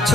my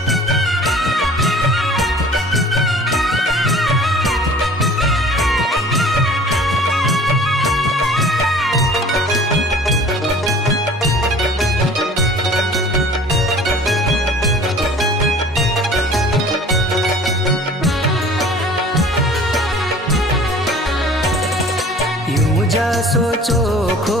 खो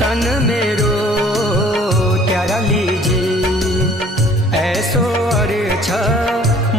तन मेरो त्यारा लीजी ऐसो और छ,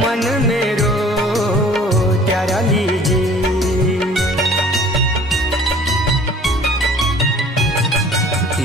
मन मेरो त्यारा लीजी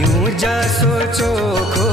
यूँ जा सोचो, खो,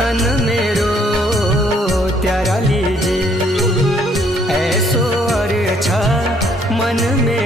तन मेरो त्यारा लीजी ऐसो और छ, मन में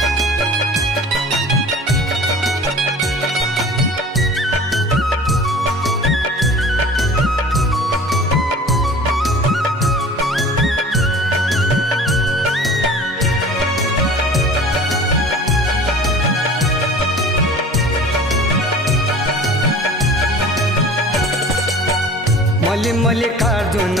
ಮಲ್ಲಿಕಾರ್ಜುನ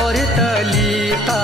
और तलीता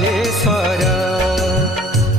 ले स्वर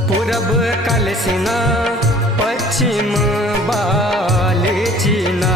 पूरब कलसिना पश्चिम बाले चीना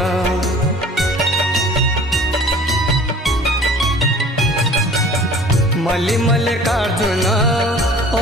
मलि मल्लिकार्जुना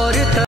और